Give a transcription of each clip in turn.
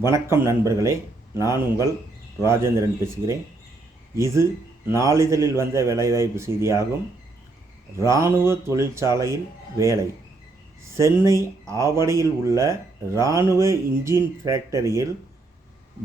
வணக்கம் நண்பர்களே நான் உங்கள் ராஜேந்திரன் பேசுகிறேன். இது நாளிதழில் வந்த வேலைவாய்ப்பு செய்தியாகும். இராணுவ தொழிற்சாலையில் வேலை. சென்னை ஆவடியில் உள்ள இராணுவ இன்ஜின் ஃபேக்டரியில்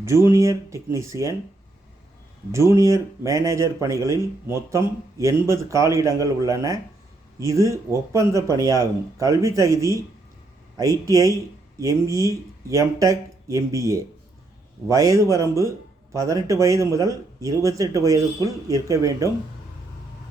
ஜூனியர் டெக்னீசியன் ஜூனியர் மேனேஜர் பணிகளில் மொத்தம் எண்பது காலியிடங்கள் உள்ளன. இது ஒப்பந்த பணியாகும். கல்வி தகுதி ஐடிஐ எம்இ எம்டெக் எம்பிஏ வயது வரம்பு பதினெட்டு வயது முதல் இருபத்தெட்டு வயதுக்குள் இருக்க வேண்டும்.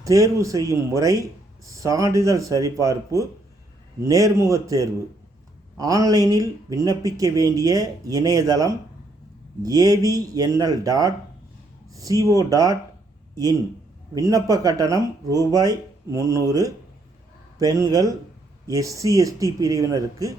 தேர்வு செய்யும் முறை சான்றிதழ் சரிபார்ப்பு நேர்முகத் தேர்வு. ஆன்லைனில் விண்ணப்பிக்க வேண்டிய இணையதளம் AVNL dot CO dot in விண்ணப்ப கட்டணம் ரூபாய் முந்நூறு பெண்கள் எஸ்சி எஸ்டி பிரிவினருக்கு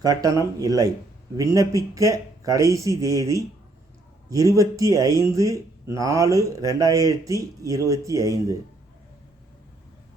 கட்டணம் இல்லை. விண்ணப்பிக்க கடைசி தேதி இருபத்தி ஐந்து நாலு ரெண்டாயிரத்தி இருபத்தி ஐந்து.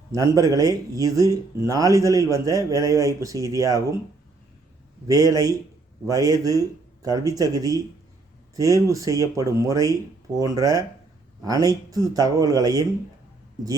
நண்பர்களே இது நாளிதழில் வந்த வேலைவாய்ப்பு செய்தியாகும். வேலை வயது கல்வித்தகுதி தேர்வு செய்யப்படும் முறை போன்ற அனைத்து தகவல்களையும்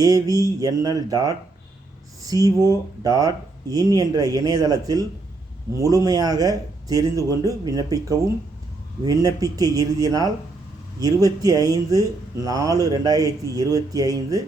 AVNL dot co dot in என்ற இணையதளத்தில் முழுமையாக தெரிந்து கொண்டு விண்ணப்பிக்கவும். விண்ணப்பிக்க இறுதி நாள் இருபத்தி ஐந்து நாலு ரெண்டாயிரத்தி இருபத்தி ஐந்து.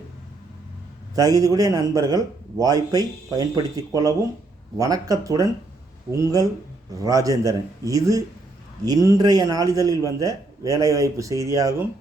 தகுதியுடைய நண்பர்கள் வாய்ப்பை பயன்படுத்திக் கொள்ளவும். வணக்கத்துடன் உங்கள் ராஜேந்திரன். இது இன்றைய நாளிதழில் வந்த வேலைவாய்ப்பு செய்தியாகும்.